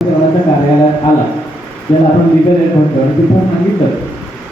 कार्यालयात आला. ज्याला आपण लिगल एड म्हणतो. आणि तिथं सांगितलं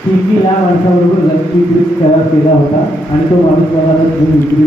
की मी या माणसाबरोबर जमिनी विक्री करार केला होता आणि तो माणूस मला जमीन विक्री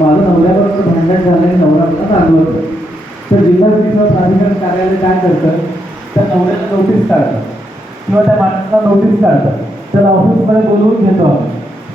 माझं नवऱ्याबरोबर भांडण झालं आणि नवरा मला सांगवतो तर जिल्हा विकास प्राधिकरण कार्यालय काय करतं? त्या नवऱ्याला नोटीस काढतं. किंवा त्या माणसाला नोटीस काढतं. त्याला ऑफिसमध्ये बोलवून घेतो आपण.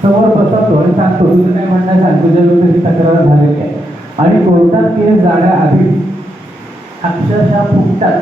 समोर बसवतो आणि सांगतो तुझं काय म्हणणं सांगतो. ज्या लोक तक्रार झालेली आहे. आणि कोर्टात केस जाण्याआधी अक्षरशः फुटतात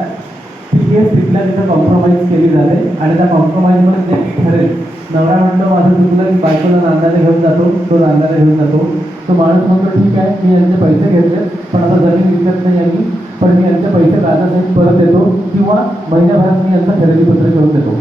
ती एस तिथल्या तिथं कॉम्प्रोमाइज केली जाते. आणि त्या कॉम्प्रोमाइजमध्ये जे ठरेल. नवरा म्हणतो माझं चुकलं की बायकोला नांदायला घेऊन जातो. तो नांदायला घेऊन जातो. तो माणूस म्हणतो ठीक आहे मी यांचे पैसे घेतले पण आता जमीन विकत नाही आम्ही पण मी यांचे पैसे कागदासहित परत देतो किंवा महिन्याभरात मी यांचं खरेदीपत्र घेऊन देतो.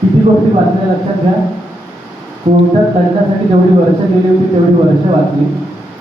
किती गोष्टी वाचल्या लक्षात घ्या. कोणत्या दंडासाठी जेवढी वर्ष गेली होती तेवढी वर्ष वाचली.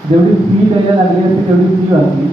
जेवढी फी द्यायला लागली असते तेवढी फी वाचली.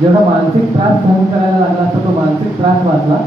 जेवढा मानसिक त्रास सहन करायला लागला असता तो मानसिक त्रास वाचला.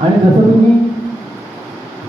आणि जसं तुम्ही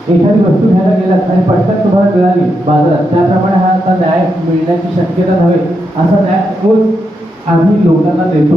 एखादी वस्तू घ्यायला गेलात आणि पटकन तुम्हाला मिळाली बाजारात त्याप्रमाणे हा आता न्याय मिळण्याची शक्यता नव्हे असा न्याय रोज आम्ही लोकांना देतो.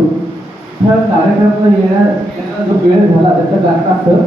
ह्या कार्यक्रमाला येण्या जो वेळ झाला त्याचं कारण असं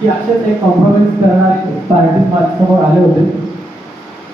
की असेच एक कॉम्प्रोमाइज करणारे पार्टी माझ्यासमोर आले होते.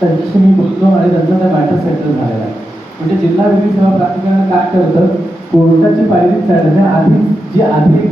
त्यांच्याशी मी बोललो आणि त्यांचा त्या मॅटर सेटल झालेला आहे. म्हणजे जिल्हा विधी सेवा प्राधिकरण काय करतं कोर्टाची पायरी चढण्या आधी जी आधी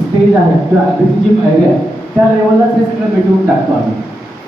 स्टेज आहे किंवा आधीची जी पायरी आहे त्या लेवललाच हे सगळं मिटवून टाकतो आम्ही.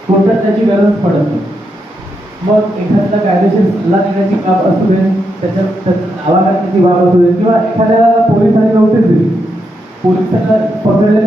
कोर्टात त्याची गरज पडत नाही. मग एखाद्याला कायदेशीर सल्ला देण्याची बाब असू दे त्याच्या त्याचा दावा करण्याची बाब असू दे किंवा एखाद्याला पोलिसांनी नव्हतेच दिली. पोलिसांना पकडले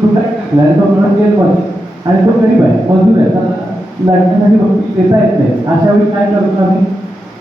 तू टाकला आणि तो म्हणून जेलमध्ये आणि तो गरीब आहे मजूर आहे त्याला लढण्यासाठी वकील देता येत नाही. अशा वेळी काय करतो आम्ही?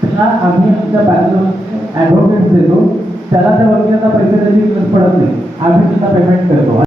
त्याला आम्ही आमच्या पॅनलमध्ये ॲडव्होकेट्स देतो. त्याला त्या वकिलांना पैसे द्यायची गरज पडत नाही. आम्ही त्याला पेमेंट करतो.